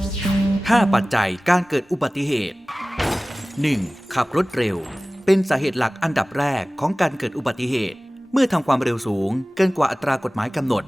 5 ปัจจัยการเกิดอุบัติเหตุ 1. ขับรถเร็ว เป็นสาเหตุหลักอันดับแรกของการเกิดอุบัติเหตุ เมื่อทำความเร็วสูงเกินกว่าอัตรากฎหมายกำหนด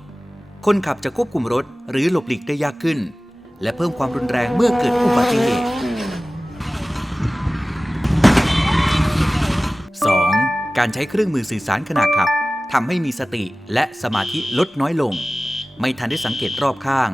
คนขับจะควบคุมรถหรือหลบหลีกได้ยากขึ้น และเพิ่มความรุนแรงเมื่อเกิดอุบัติเหตุ 2. การใช้เครื่องมือสื่อสารขณะขับทำให้มีสติและสมาธิลดน้อยลง ไม่ทันได้สังเกตรอบข้าง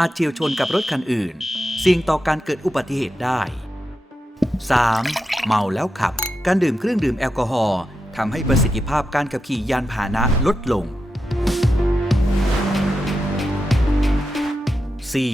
อาจเฉียวชนกับรถคันอื่น เสี่ยงต่อการเกิดอุบัติเหตุได้ 3. เมาแล้วขับ การดื่มเครื่องดื่มแอลกอฮอล์ทำให้ประสิทธิภาพการขับขี่ยานพาหนะลดลง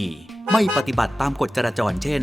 4. ไม่ปฏิบัติตามกฎจราจรเช่น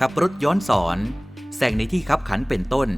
ขับรถย้อนสอน แซงในที่ขับขันเป็นต้น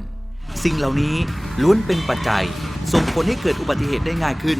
สิ่งเหล่านี้ล้วนเป็นปัจจัย ส่งผลให้เกิดอุบัติเหตุได้ง่ายขึ้น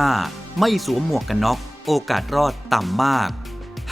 5. ไม่สวมหมวกกันน็อก โอกาสรอดต่ำมาก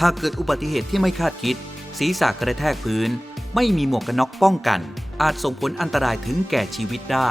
หากเกิดอุบัติเหตุที่ไม่คาดคิด ศีรษะกระแทกพื้น ไม่มีหมวกกันน็อกป้องกัน อาจส่งผลอันตรายถึงแก่ชีวิตได้